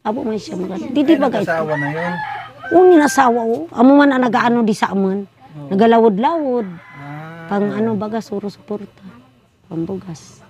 Abo man siya mga. Di di Ay, bagay. nag-asawa na yun. Uni nasawa o. Amo man ang nagaano di sa aman. Nagalawod-lawod. Ah, Pang ano baga suro suporta. Pambugas.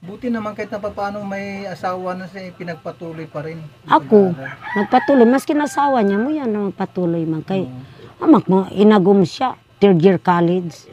buti naman kahit na paano may asawa na siya, eh, pinagpatuloy pa rin. Ako, nagpatuloy. Maski nasawa niya mo yan na magpatuloy man. Kay, amak mo, inagom siya. Third year college.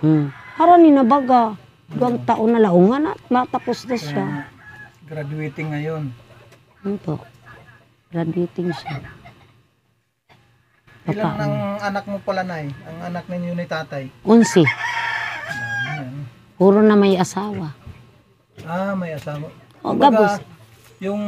Hmm. Harani na baga. Duwang taon na laungan at matapos na siya. Kaya, graduating ngayon. Ano po? Graduating siya. Ilan Papa, ng anak mo pala, Nay? Ang anak ninyo ni tatay? Unsi. Puro na may asawa. Ah, may asawa. O, Kumbaga, gabos. Yung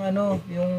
ano, yung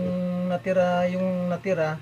natira, yung natira,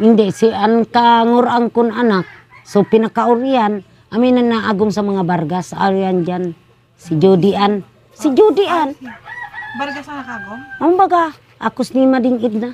Hindi, si an kangurang kun anak. So pinakaurian, amin na naagom sa mga bargas. Arian dyan. Si Jody Ann. Si Jody Ann. Bargas ang nakagom? Ang baga, akos ni madingid na.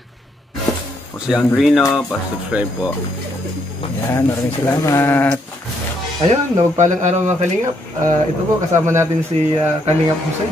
O si Andrino, pa-subscribe po. Yan, maraming salamat. Ayun, nagpalang araw mga Kalingap. Ah, ito po, kasama natin si ah, Kalingap Jose.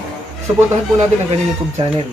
Suportahan po natin ang kanyang YouTube channel.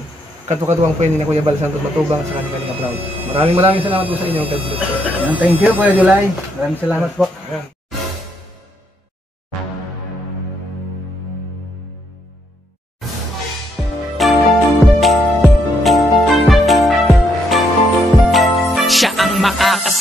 Katukatuwang yun ni Kuya Bal Santos Matubang sa kanyang Kalingap Proud. Maraming maraming salamat po sa inyo. God bless po. Thank you, Kuya July. Maraming salamat po. Siya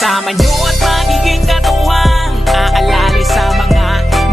makakasama nyo at magiging katuwang Aalali sa mga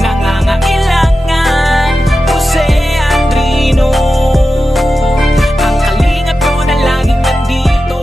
nangangailangan Jose Andrino Ang kalingap ko na laging nandito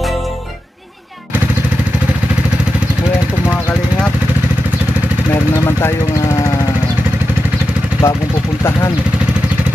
So yan po mga kalingap. Meron naman tayong ah, bagong pupuntahan.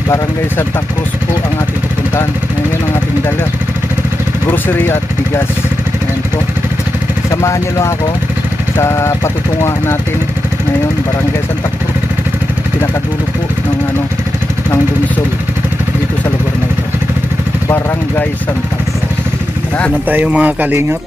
Barangay Santa Cruz po ang ating pupuntahan. Ngayon ang ating dala. Grocery at bigas. Samahan niyo lang ako sa patutunguhan natin ngayon Barangay Santa Cruz. Pinakadulo po ng ano ng Dunsol dito sa lugar na ito. Barangay Santa Cruz. Ito na tayo mga kalingap.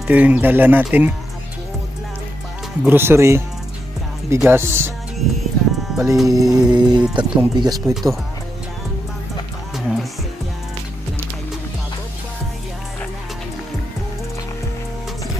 Ito yung dala natin grocery bigas bali tatlong bigas po ito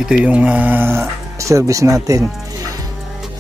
ito yung ah, service natin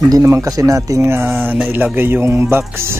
hindi naman kasi nating ah, nailagay yung box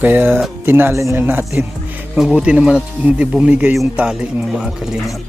kaya tinali na natin mabuti naman at hindi bumigay yung tali ng mga kalingap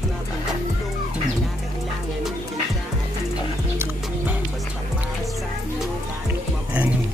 Ayan.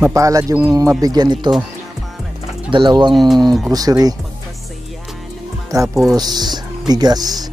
Mapalad yung mabigyan nito. Dalawang grocery. Tapos bigas.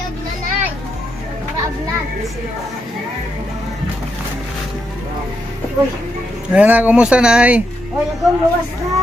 Ayan na, kumusta nay? Oy, lumuwas ka.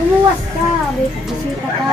Lumuwas ka. Bisita ka.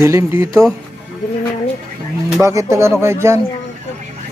Dilim dito. Dilim nga ni. Hmm, Bakit nagano kayo dyan?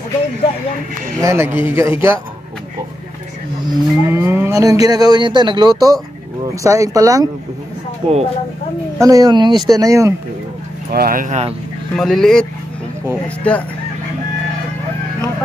Nagaibda yan. Ay, naghihiga-higa. Hmm, ano yung ginagawa niyo tayo? Nagluto? Saing pa lang? Po. Ano yun? Yung isda na yun? Wala Maliliit. Opo. Isda.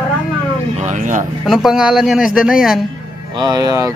Maparangan. Ayan. Anong pangalan niya ng isda na yan? Ayan.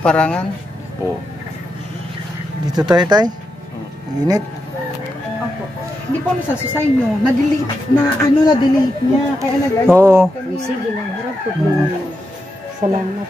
Parangan. Po. Dito tayo tay. Init. Opo. Hindi po ano sa sa inyo. Na-delete. Na ano na-delete niya. Kaya nag Oo. Sige lang, harap ko po. Salamat.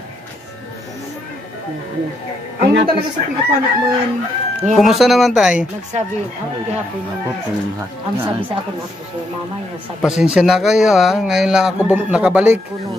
Ang mo talaga sa pagkakuha naman. Kumusta naman tay? Nagsabi, ang gihapon yung ang sabi sa akin ako sa mama niya, sabi, Pasensya na kayo ha. Ngayon lang ako bum- nakabalik. Ko nung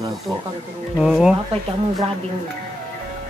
Oo. Apay ka mong grabing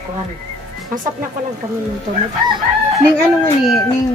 kuhan. Masap na pa lang kami ng tumag. Ning ano nga ni, ning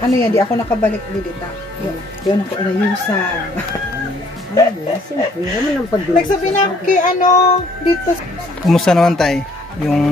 ano yan, di ako nakabalik dito. Yun, yun ako inayusan. Ay, siyempre, naman ang pagdulo. Nagsabi na ako kay ano, dito. Kumusta naman tay? Yung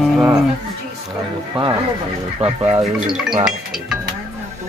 Ano pa? Ano pa pa? Ano pa?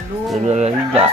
Nagagahiga.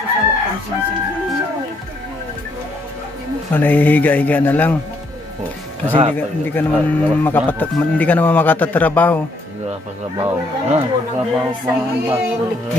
oh, nahihiga-higa na lang. Po. Kasi hindi ka, hindi ka naman makapat hindi ka naman makatatrabaho. Trabaho. Ah, trabaho pa ang.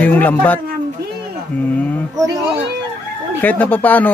Yung lambat. Hmm. Kahit na papaano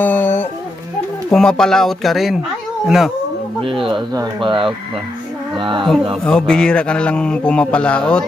pumapalaot ka rin. Ano? Hindi, ano, pa-out na. Na, na, Oh, bihira ka na lang pumapalaot.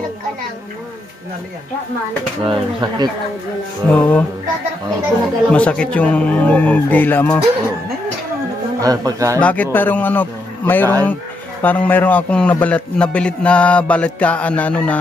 na, sakit. Oo. Masakit yung dila mo. Kaya pagkain Bakit parang ano, mayroong parang mayroong akong nabalat nabilit na balatkaan na ano na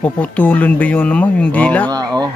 puputulon ba yun mo yung Oo dila? nga, oh.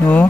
Oo.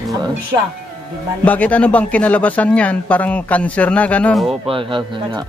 Diba? Siya, di ba? Bakit ano bang kinalabasan niyan? Parang cancer na ganun. Oo, pa kasi nga.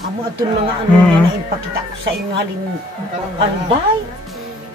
Amo atong mga ano nga na ipakita ko sa inyo halin albay.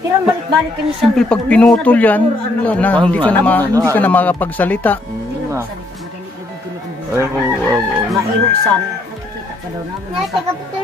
Pirang balik-balik kami sa Siyempre pag pinutol yan, wala na, hindi ka na ma, hindi ka na makapagsalita. Hindi na. salita magaling na gulo Ayaw ko, oh. Mainusan, nakikita pa daw namin.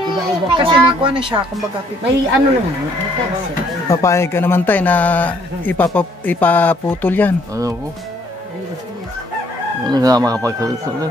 Iba-iba. Kasi may kuha na siya, kumbaga. May ano naman. Papayag ka naman tayo na ipapa, ipaputol yan. Ayaw ko. Hindi nga makapagsalita na.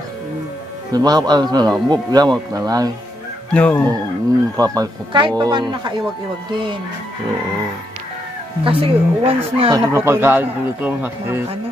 Di ba, ano na lang, bup, gamot na lang. No. Mm, papagkupo. Kahit pa paano nakaiwag-iwag din. Oo. Kasi once na Sakit na napatuloy pagkain ko dito, sakit. ano,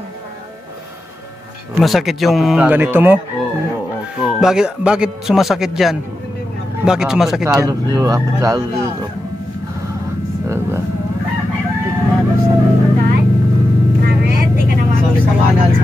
Masakit yung ganito mo? Oo, oo, oo. So, Bakit bakit sumasakit diyan? Bakit sumasakit apektado diyan? siyo, apektado dito. Diba?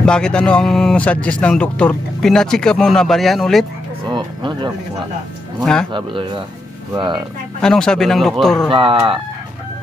Bakit ano ang suggest ng doktor? Pina-check up mo na ba yan ulit? Oo, ano. Ha? Sabi talaga. Sa, Anong sabi ng doktor? Sa,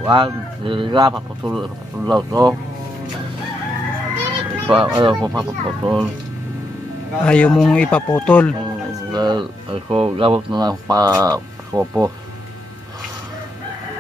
wan, niliga, paputol daw to. Pa, ano ko, paputol. Ayaw mong ipaputol. Dahil ako, gamot na lang pa, kopo.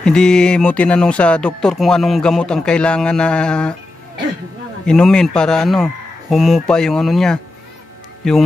Hindi mo tinanong sa doktor kung anong gamot ang kailangan na inumin para ano, humupa yung ano niya. Yung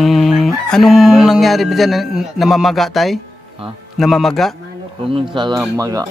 anong nangyari ba dyan? Na- Namamaga tay? Ha? Namamaga? Kung minsan lang maga.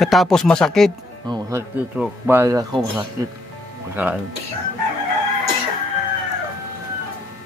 Katapos masakit. Oh, masakit ito. Balik ako, masakit.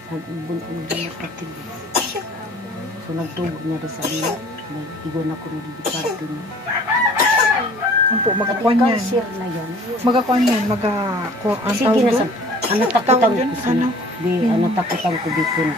Nag-ibon-ibon na patid. So nagtubog na rin sa iyo. Nag-igon ako ng diparte niya. ano po, magakuha niyan. cancer na yan. Magakuha niyan, maga, ko, ang Sige tawag na doon? sa... Ang natakutan Tawag ko yun, ano? Di, ang natakutan ko dito na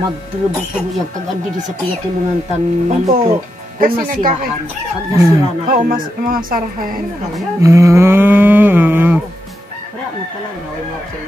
magtulog-tulog yan. Kag andi di sa pinatulungan tan maluto. Kung Kasi masiraan. Pag nasiraan na. Oo, mas, mga sarahan. Mm. Wala na pala. Sa.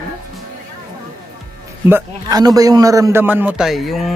Ba, ano ba yung naramdaman mo tay? Yung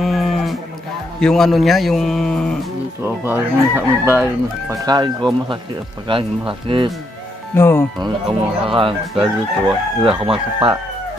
yung ano niya, yung parang minsan may bahay na sa pagkain ko, masakit. Ang pagkain ko masakit. no, Ang ako makakain. Dahil dito, hindi ako masapa.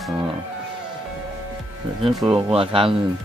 Uh, Dito ako nakanin.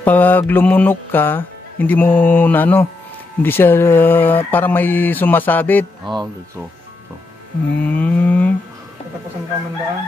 pag lumunok ka, hindi mo na ano, hindi siya uh, parang may sumasabit. Oo, dito. So, Hmm. Tapos ang pamandaan.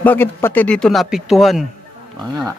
Bakit pati dito naapektuhan? ano nga.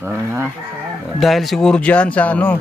Ano nga. Dahil siguro diyan sa ano.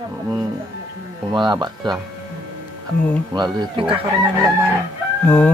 Um, pumalabat siya. Oo. Mula dito. Nagkakaroon ng laman. Oo.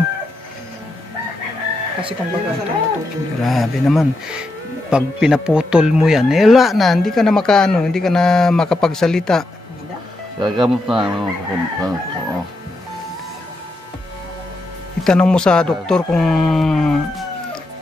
Kasi kumbaga ito matulog. Grabe naman. Pag pinaputol mo yan, eh wala na, hindi ka na makaano, hindi ka na makapagsalita. Gagamot na pupunta. Oo. Itanong mo sa doktor kung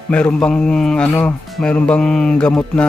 mayroon bang ano, mayroon bang gamot na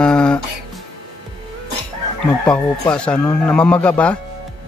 magpahupa sa ano, namamaga ba?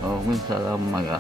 Oh, minsan lang mga.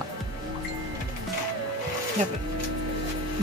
Dapat,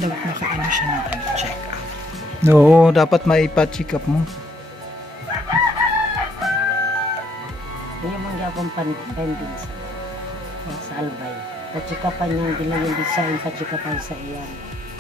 dapat makaano siya ng ano, check. Oo, dapat maipa-check up mo. Hindi mo gyapon pending sa sa albay. Patsikapan niya dila yung design, patsikapan sa iyan.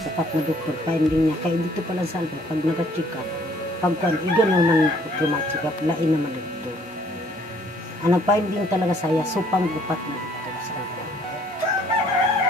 Dapat na doktor pending niya. Kaya dito pala sa albay, pag nag-check up, pag kwan, igan doktor ma-check up, lain naman doktor. Ang nag-finding talaga saya, supang upat na doktor sa albay.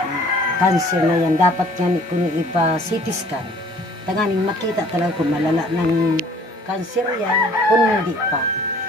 Mm, Cancer na yan, dapat yan kung ipa-CT scan. Tanganing makita talaga kung malala ng cancer yan, kung hindi pa.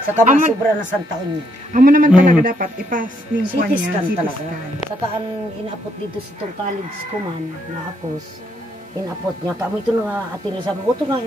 Sa kamang Aman- sobra na sa taon niya. Amo naman talaga Mm. dapat ipas ning CT niya, scan CT talaga. scan. Saka ang inapot dito sa itong college ko man, na akos, inapot niya. Kamo ito nga atili sa mga, ito nga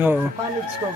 Oo. sa college ko.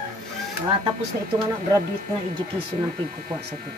Ah, tapos na ito nga na, graduate na education ng pigkukuha sa ito.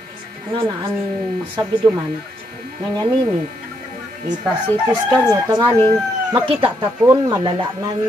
Nga na, ang sabi duman, nga niya nini, ipa CT scan niya, tanganing, makita ta kung malala ng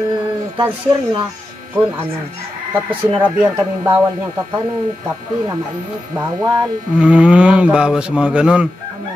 cancer niya, kung ano. Tapos sinarabihan kaming bawal niyang kakanon, kape na mainit, bawal. Mm, bawas sa mga ganun. ano,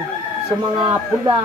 sa mga pula,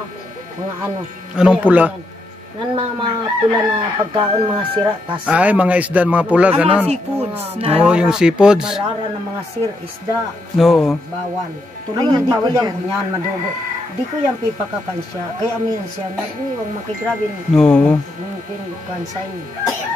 mga ano. Anong pula? ano yan, Nan mga, mga pula na pagkaon, mga sira, tas Ay, mga isda, mga pula, Ang mga ganun. seafoods na Oo, yung seafoods. marara ng mga sir, isda, Oo. bawal. Tuloy ko bawal yan, yan. madugo. Di ko yan pipakakan siya. Kaya amin siya, nag-iwag makigrabe ni. Oo. Yung pinukan sa inyo.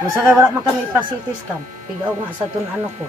Masa kaya wala man kami ipasitis kam. Pigaw nga sa tun ano ko.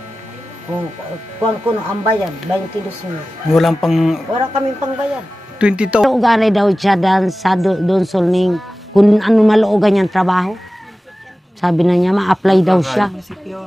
Kung kuan ko no ambayan, 22 mo. Walang pang Wala kaming pangbayad. 20,000. Ugalay daw siya dan sa do- doon sulning kung ano maloogan niyang trabaho. Sabi na niya, ma-apply daw siya.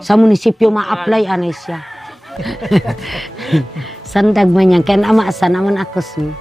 Sa munisipyo, ma-apply anay siya. Sandag man yan. Kaya naman, asa naman akos mo.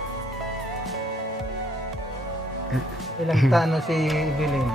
Ilang taon si Evelyn?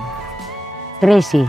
Tracy.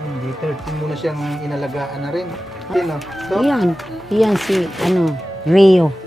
Hindi, 13 mo na siyang inalagaan na rin. Sino? So, Iyan. Iyan si, ano, Rio.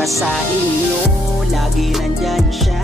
Para sa inyo, lagi nandyan siya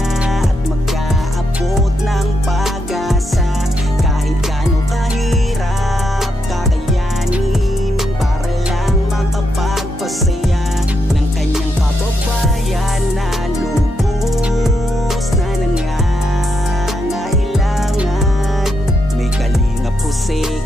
At mag-aabot ng pag-asa. Kahit gaano kahirap kakayanin Para lang makapagpasaya Ng kanyang kababayan na lubos na nangangailangan. May kalinga po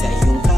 kayong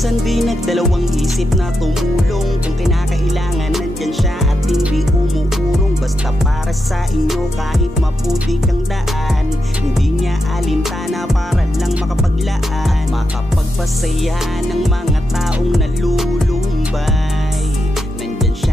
minsan di nagdalawang isip na tumulong. Kung kinakailangan nandyan siya at hindi umuurong Basta para sa inyo kahit maputi kang daan. Hindi niya alintana para lang makapaglaan. At makapagpasaya ng mga taong nalulumban